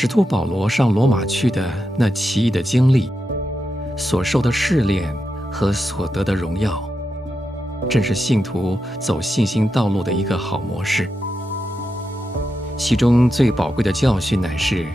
使徒保罗上罗马去的那奇异的经历，所受的试炼和所得的荣耀，正是信徒走信心道路的一个好模式。其中最宝贵的教训乃是，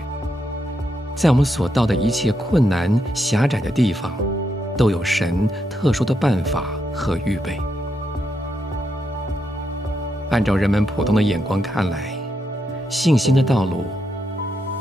在我们所到的一切困难狭窄的地方，都有神特殊的办法和预备。按照人们普通的眼光看来，信心的道路。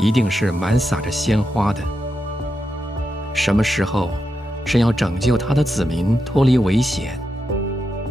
一定是满洒着鲜花的。什么时候，神要拯救他的子民脱离危险，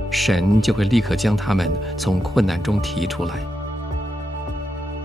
神就会立刻将他们从困难中提出来。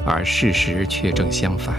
而事实却正相反。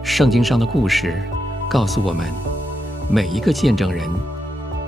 圣经上的故事告诉我们，每一个见证人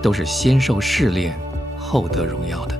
都是先受试炼，后得荣耀的。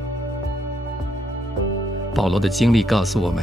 保罗的经历告诉我们，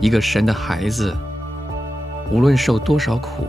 一个神的孩子。无论受多少苦，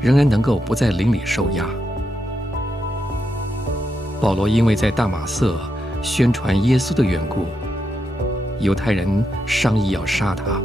仍然能够不在灵里受压。保罗因为在大马色宣传耶稣的缘故，犹太人商议要杀他。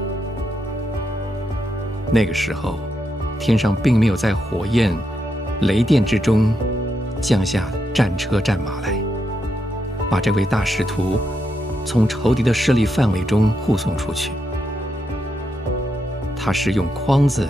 那个时候，天上并没有在火焰、雷电之中降下战车战马来，把这位大使徒从仇敌的势力范围中护送出去。他是用筐子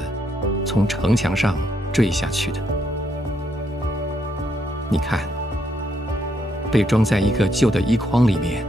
从城墙上坠下去的。你看，被装在一个旧的衣筐里面，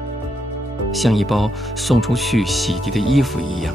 像一包送出去洗涤的衣服一样。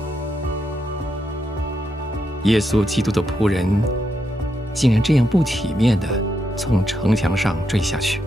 耶稣基督的仆人竟然这样不体面地从城墙上坠下去。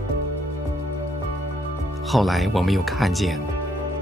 后来我们又看见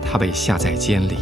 他被下在监里。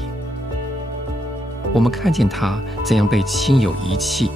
我们看见他怎样被亲友遗弃，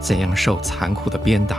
怎样受残酷的鞭打。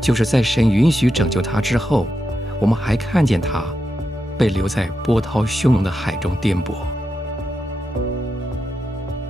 就是在神允许拯救他之后，我们还看见他被留在波涛汹涌的海中颠簸。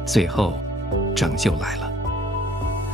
最后，拯救来了，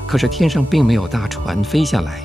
可是天上并没有大船飞下来，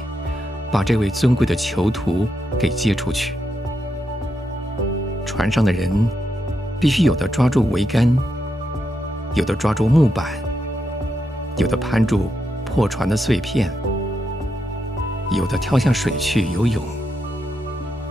把这位尊贵的囚徒给接出去。船上的人。必须有的抓住桅杆，有的抓住木板，有的攀住破船的碎片，有的跳下水去游泳，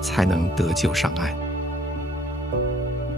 才能得救上岸。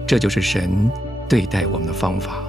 这就是神对待我们的方法。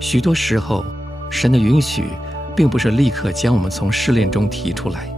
许多时候，神的允许并不是立刻将我们从试炼中提出来，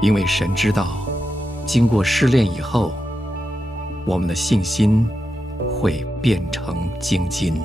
因为神知道，经过试炼以后。我们的信心会变成精金。